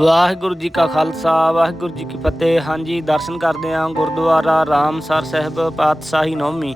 ਵਾਹਿਗੁਰੂ ਜੀ ਕਾ ਖਾਲਸਾ, ਵਾਹਿਗੁਰੂ ਜੀ ਕੀ ਫਤਿਹ। ਹਾਂਜੀ, ਦਰਸ਼ਨ ਕਰਦੇ ਹਾਂ ਗੁਰਦੁਆਰਾ ਰਾਮਸਰ ਸਾਹਿਬ ਪਾਤਸ਼ਾਹੀ ਨੌਮੀ,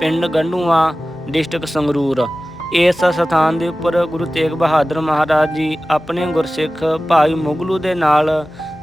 ਪਿੰਡ ਗੰਡੂਆਂ, ਡਿਸਟ੍ਰਿਕਟ ਸੰਗਰੂਰ। ਇਸ ਸਥਾਨ ਦੇ ਉੱਪਰ ਗੁਰੂ ਤੇਗ ਬਹਾਦਰ ਮਹਾਰਾਜ ਜੀ ਆਪਣੇ ਗੁਰਸਿੱਖ ਭਾਈ ਮੁਗਲੂ ਦੇ ਨਾਲ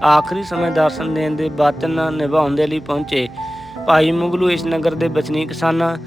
ਆਖਰੀ ਸਮੇਂ ਦਰਸ਼ਨ ਦੇਣ ਦੇ ਵਚਨ ਨਿਭਾਉਣ ਦੇ ਲਈ ਪਹੁੰਚੇ। ਭਾਈ ਮੁਗਲੂ ਇਸ ਨਗਰ ਦੇ ਵਸਨੀਕ ਸਨ,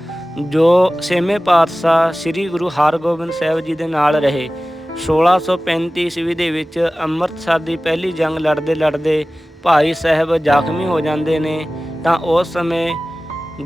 ਜੋ ਛੇਵੇਂ ਪਾਤਸ਼ਾਹ ਸ੍ਰੀ ਗੁਰੂ ਹਰਗੋਬਿੰਦ ਸਾਹਿਬ ਜੀ ਦੇ ਨਾਲ ਰਹੇ। 1635 ਈਸਵੀ ਦੇ ਵਿੱਚ ਅੰਮ੍ਰਿਤਸਰ ਦੀ ਪਹਿਲੀ ਜੰਗ ਲੜਦੇ ਲੜਦੇ ਭਾਈ ਸਾਹਿਬ ਜ਼ਖਮੀ ਹੋ ਜਾਂਦੇ ਨੇ, ਤਾਂ ਉਸ ਸਮੇਂ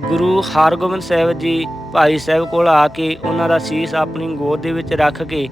ਗੁਰੂ ਹਰਗੋਬਿੰਦ ਸਾਹਿਬ ਜੀ ਭਾਈ ਸਾਹਿਬ ਕੋਲ ਆ ਕੇ ਉਹਨਾਂ ਦਾ ਸੀਸ ਆਪਣੀ ਗੋਦ ਦੇ ਵਿੱਚ ਰੱਖ ਕੇ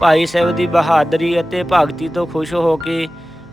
ਭਾਈ ਸਾਹਿਬ ਦੀ ਬਹਾਦਰੀ ਅਤੇ ਭਗਤੀ ਤੋਂ ਖੁਸ਼ ਹੋ ਕੇ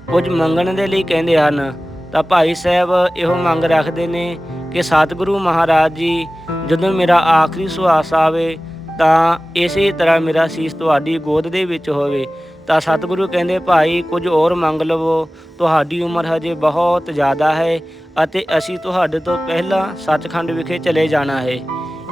ਕੁਝ ਮੰਗਣ ਦੇ ਲਈ ਕਹਿੰਦੇ ਹਨ। ਤਾਂ ਭਾਈ ਸਾਹਿਬ ਇਹੋ ਮੰਗ ਰੱਖਦੇ ਨੇ ਕਿ ਸਤਿਗੁਰੂ ਮਹਾਰਾਜ ਜੀ, ਜਦੋਂ ਮੇਰਾ ਆਖਰੀ ਸੁਆਸ ਆਵੇ ਤਾਂ ਇਸੇ ਤਰ੍ਹਾਂ ਮੇਰਾ ਸੀਸ ਤੁਹਾਡੀ ਗੋਦ ਦੇ ਵਿੱਚ ਹੋਵੇ। ਤਾਂ ਸਤਿਗੁਰੂ ਕਹਿੰਦੇ, ਭਾਈ, ਕੁਝ ਹੋਰ ਮੰਗ ਲਵੋ। ਤੁਹਾਡੀ ਉਮਰ ਹਜੇ ਬਹੁਤ ਜ਼ਿਆਦਾ ਹੈ ਅਤੇ ਅਸੀਂ ਤੁਹਾਡੇ ਤੋਂ ਪਹਿਲਾਂ ਸੱਚਖੰਡ ਵਿਖੇ ਚਲੇ ਜਾਣਾ ਹੈ।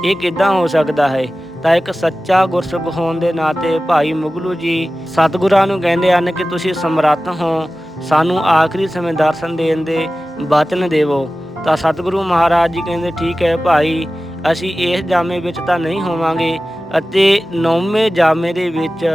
ਇਹ ਕਿੱਦਾਂ ਹੋ ਸਕਦਾ ਹੈ? ਤਾਂ ਇੱਕ ਸੱਚਾ ਗੁਰਸਿੱਖ ਹੋਣ ਦੇ ਨਾਤੇ ਭਾਈ ਮੁਗਲੂ ਜੀ ਸਤਿਗੁਰਾਂ ਨੂੰ ਕਹਿੰਦੇ ਹਨ ਕਿ ਤੁਸੀਂ ਸਮਰੱਥ ਹੋ। ਸਾਨੂੰ ਆਖਰੀ ਸਮੇਂ ਦਰਸ਼ਨ ਦੇਣ ਦੇ ਬਚਨ ਦੇਵੋ। ਤਾਂ ਸਤਿਗੁਰੂ ਮਹਾਰਾਜ ਜੀ ਕਹਿੰਦੇ, ਠੀਕ ਹੈ ਭਾਈ ਅਸੀਂ ਇਸ ਜਾਮੇ ਵਿੱਚ ਤਾਂ ਨਹੀਂ ਹੋਵਾਂਗੇ ਅਤੇ ਨੌਵੇਂ ਜਾਮੇ ਦੇ ਵਿੱਚ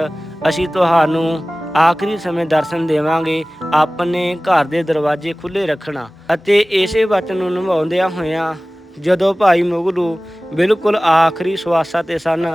ਅਸੀਂ ਤੁਹਾਨੂੰ ਆਖਰੀ ਸਮੇਂ ਦਰਸ਼ਨ ਦੇਵਾਂਗੇ, ਆਪਣੇ ਘਰ ਦੇ ਦਰਵਾਜ਼ੇ ਖੁੱਲੇ ਰੱਖਣਾ ਅਤੇ ਇਸੇ ਵਚਨ ਨੂੰ ਨਿਭਾਉਂਦਿਆਂ ਹੋਇਆਂ ਜਦੋਂ ਭਾਈ ਮੁਗਲੂ ਬਿਲਕੁਲ ਆਖਰੀ ਸਵਾਸਾਂ ਤੇ ਸਨ,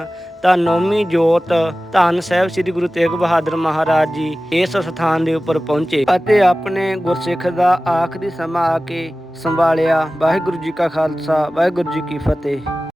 ਤਾਂ ਨੌਵੀਂ ਜੋਤ ਧੰਨ ਸਾਹਿਬ ਸ੍ਰੀ ਗੁਰੂ ਤੇਗ ਬਹਾਦਰ ਮਹਾਰਾਜ ਜੀ ਇਸ ਸਥਾਨ ਦੇ ਉੱਪਰ ਪਹੁੰਚੇ ਅਤੇ ਆਪਣੇ ਗੁਰਸਿੱਖ ਦਾ ਆਖਰੀ ਸਮਾਂ ਆ ਕੇ ਸੰਭਾਲਿਆ। ਵਾਹਿਗੁਰੂ ਜੀ ਕਾ ਖਾਲਸਾ ਵਾਹਿਗੁਰੂ ਜੀ ਕੀ ਫਤਿਹ।